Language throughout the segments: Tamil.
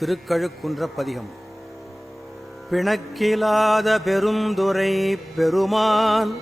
திருக்கழுக்குன்ற பதிகம் பிணக்கிலாத பெருந்துரை பெருமான்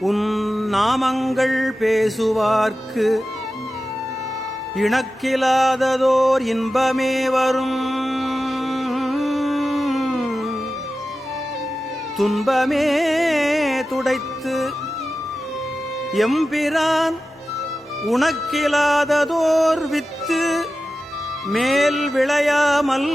உன் நாமங்கள் பேசுவார்க்கு இணக்கிலாததோர் இன்பமே வரும். துன்பமே துடைத்து எம்பிரான் உனக்கிலாததோர் வித்து மேல் விளையாமல்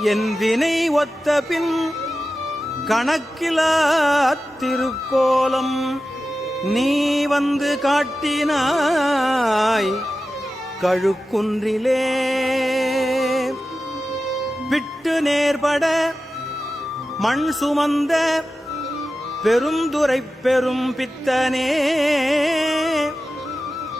என் வினை ஒத்த பின் கணக்கிலா திருக்கோலம் நீ வந்து காட்டினாய் கழுக்குன்றிலே. விட்டு நேர்பட மண் சுமந்த பெருந்துரை பெரும் பித்தனே.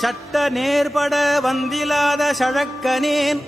சட்ட நேர்பட வந்திலாத சழக்கனேன்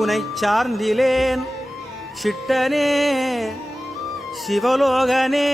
உனை சார்ந்திலேன். சிட்டனே சிவலோகனே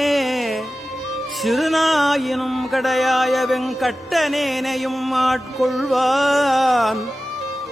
சிறுநாயினும் கடையாய வெங்கட்டனேனையும் ஆட்கொள்வான்.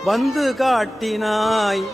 வந்து காட்டினாய்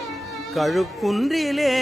கழுக்குன்றிலே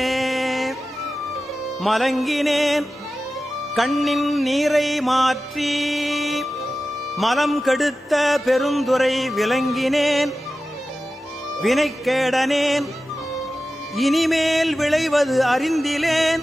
மலங்கினேன். கண்ணின் நீரை மாற்றி மலம் கெடுத்த பெருந்துரை விளங்கினேன் வினைக்கேடனேன் இனிமேல் விளைவது அறிந்திலேன்.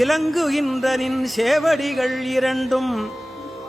இலங்குகின்றனின் சேவடிகள் இரண்டும்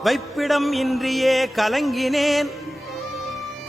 வைப்பிடம் இன்றியே கலங்கினேன்.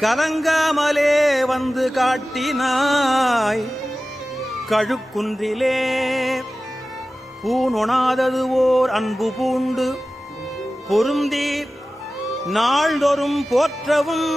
கலங்காமலே வந்து காட்டினாய் கழுக்குன்றிலே. பூணொணாதது ஓர் அன்பு பூண்டு பொருந்தி நாள்தொறும் போற்றவும்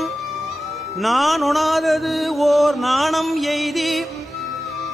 நான் உணாதது ஓர் நாணம் எய்தி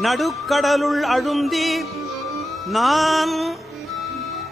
நடுக்கடலுள் அழுந்தி நான்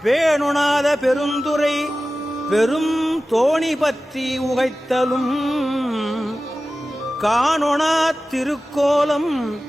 பேணுணாத பெருந்துரை பெரும் தோணி பற்றி உகைத்தலும். காணொணா திருக்கோலம்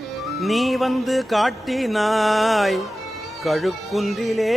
நீ வந்து காட்டினாய் கழுக்குன்றிலே.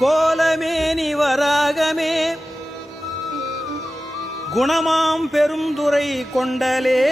கோலமே நீ வராகமே. குணமாம் பெருந்துரை கொண்டலே.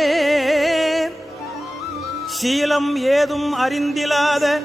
சீலம் ஏதும் அறிந்திலாத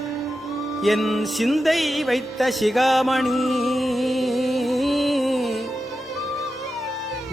என் சிந்தை வைத்த சிகாமணி.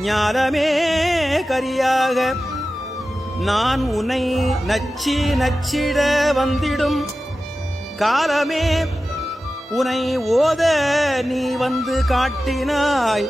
ஞானமே கரியாக நான் உன்னை நச்சி நச்சிட வந்திடும் காலமே உனை ஓத நீ வந்து காட்டினாய்.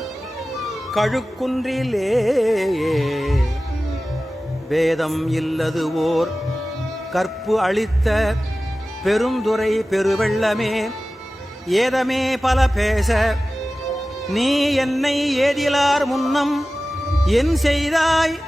கழுக்குன்றிலே வேதம் இல்லது ஓர். கற்பு அளித்த பெருந்துரை பெருவெள்ளமே. ஏதமே பல பேச நீ என்னை ஏதிலார் முன்னம் என் செய்தாய்.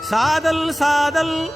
சாதல் சாதல்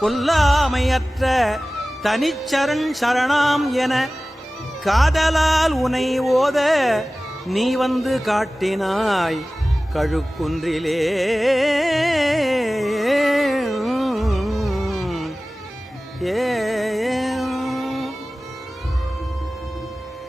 கொல்லாமையற்ற தனிச்சரண் சரணாம் என காதலால் உனை ஓத நீ வந்து காட்டினாய் கழுக்குன்றிலே.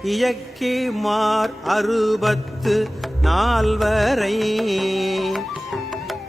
இயக்கி மார் அறுபத்து நால்வரை.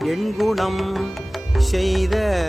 எண்குணம் செய்த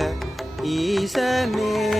ஈசனே.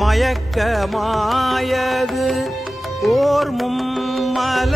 மயக்கமாயது ஓர் மும்மல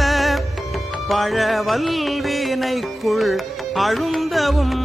பழவல்வினைக்குள் அழுந்தவும்.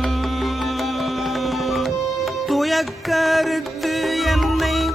துயக்கருத்து என்னை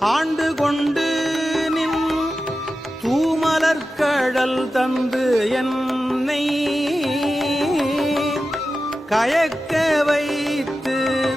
ஆண்டு கொண்டு நின். தூமலர்கழல் தந்து என்னை கயக்க வைத்து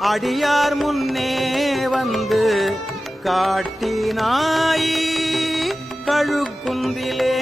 அடியார் முன்னே வந்து காட்டினாயே. கழுக்குன்றிலே